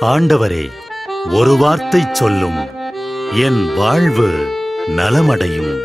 ஆண்டவரே ஒரு வார்த்தை சொல்லும். என் வாழ்வு நலமடையும்.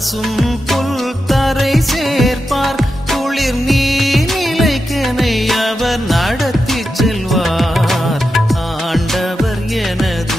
பசும் புல் தரை சேர்ப்பார். குளிர் நீலைக்கனை அவர் நடத்தி செல்வார். ஆண்டவர் எனது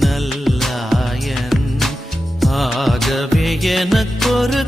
நல்லாயன். ஆகவே எனக்கொரு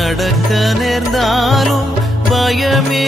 நடக்க நேர்ந்தாலும் பயமே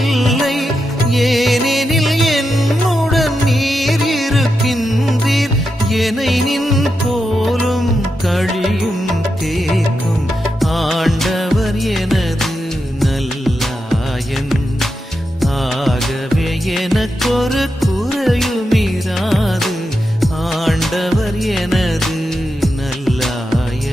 இல்லை. ஏனெனில் என்னுடன் நீர் இருக்கின்றீர். என்னை நின்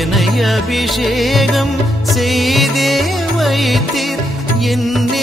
என்னை அபிஷேகம் செய்தே வைத்தீர். என்ன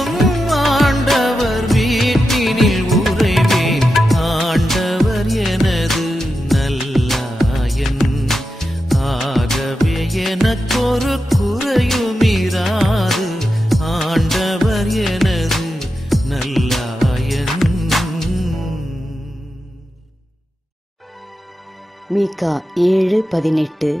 மீகா ஏழு பதினெட்டு.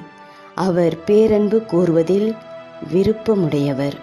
அவர் பேரன்பு கூறுவதில் விருப்பமுடையவர்.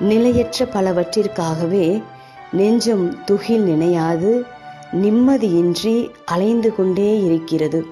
நிலையற்ற பலவற்றிற்காகவே நெஞ்சம் துகில் நினையாது நிம்மதியின்றி அலைந்து கொண்டே இருக்கிறது.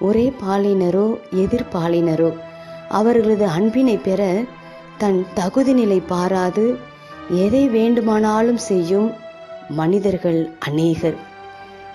ஒரே பாலினரோ எதிர்பாலினரோ அவர்களது அன்பினை பெற தன் தகுதி நிலை பாராது எதை வேண்டுமானாலும் செய்யும் மனிதர்கள் அநேகர்.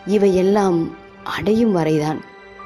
இவையெல்லாம் அடையும் வரைதான்.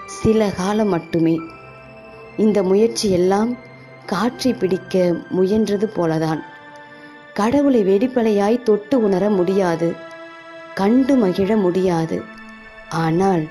சில காலம் மட்டுமே. இந்த முயற்சியெல்லாம் காற்றை பிடிக்க முயன்றது போலதான். கடவுளை வெடிப்பலையாய் தொட்டு உணர முடியாது. கண்டு மகிழ முடியாது. ஆனால்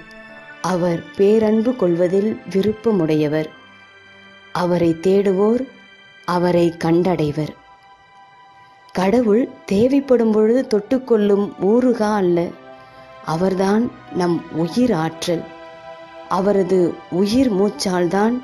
அவர் பேரன்பு கொள்வதில் விருப்பமுடையவர். அவரை தேடுவோர் அவரை கண்டடைவர். கடவுள் தேவைப்படும் பொழுது தொட்டுக்கொள்ளும் ஊறுகா அல்ல. அவர்தான் நம் உயிர் ஆற்றல். அவரது உயிர் மூச்சால்தான்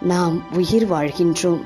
நாம் உயிர் வாழ்கின்றோம்.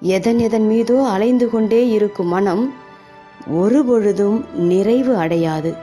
எதன் எதன் மீதோ அலைந்து கொண்டே இருக்கும் மனம் ஒருபொழுதும் நிறைவு அடையாது.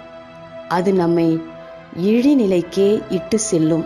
அது நம்மை இழிநிலைக்கே இட்டு செல்லும்.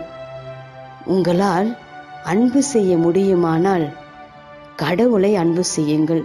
உங்களால் அன்பு செய்ய முடியுமானால் கடவுளை அன்பு செய்யுங்கள்.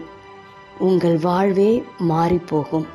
உங்கள் வாழ்வே மாறிப்போகும்.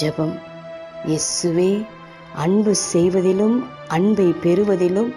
ஜெபம். இயேசுவே அன்பு செய்வதிலும் அன்பை பெறுவதிலும்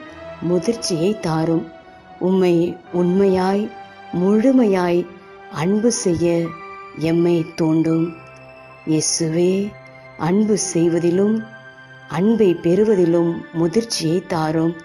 முதிர்ச்சியை தாரும். உம்மை உண்மையாய் முழுமையாய் அன்பு செய்ய எம்மை தூண்டும். இயேசுவே அன்பு செய்வதிலும் அன்பை பெறுவதிலும் முதிர்ச்சியை தாரும்.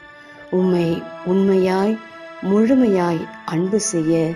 உம்மை உண்மையாய் முழுமையாய் அன்பு செய்ய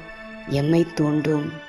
எம்மை தூண்டும்.